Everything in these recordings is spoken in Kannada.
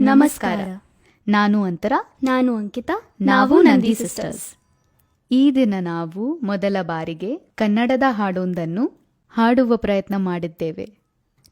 ನಮಸ್ಕಾರ. ನಾನು ಅಂತರ. ನಾನು ಅಂಕಿತಾ. ನಾವು ನಂದಿ ಸಿಸ್ಟರ್ಸ್ ಈ ದಿನ ನಾವು ಮೊದಲ ಬಾರಿಗೆ ಕನ್ನಡದ ಹಾಡೊಂದನ್ನು ಹಾಡುವ ಪ್ರಯತ್ನ ಮಾಡಿದ್ದೇವೆ.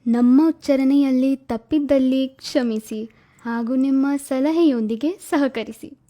ನಮ್ಮ ಉಚ್ಚಾರಣೆಯಲ್ಲಿ ತಪ್ಪಿದ್ದಲ್ಲಿ ಕ್ಷಮಿಸಿ ಹಾಗೂ ನಿಮ್ಮ ಸಲಹೆಯೊಂದಿಗೆ ಸಹಕರಿಸಿ.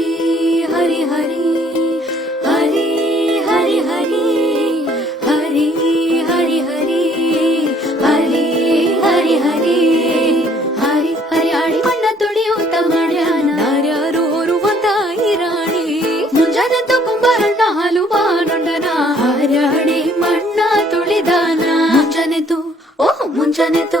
ಮುಂಜಾನೆದ್ದು ಓ ಮುಂಜಾನೆದ್ದು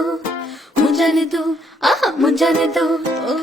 ಮುಂಜಾನೆದ್ದು ಆಹಾ ಮುಂಜಾನೆದ್ದು ಓ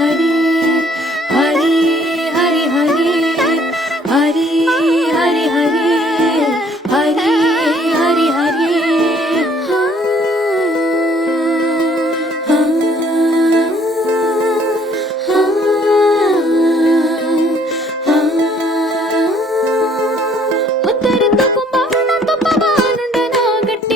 हरे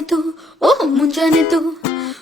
ಮುಂಜಾನೆದು ಓ ಮುಂಜಾನೆದು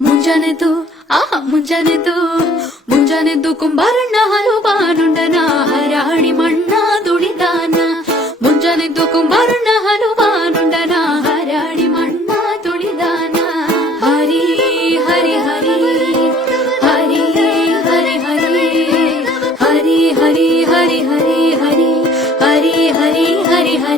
ಮುಂಜಾನೆದು ಆ ಮುಂಜಾನೆದು ಮುಂಜಾನೆದು ಕುಂಬಾರಣ್ಣ ಹಲುಬಾ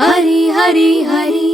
ഹരി ഹരി ഹരി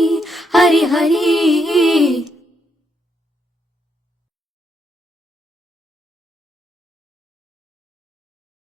ഹരി ഹരി.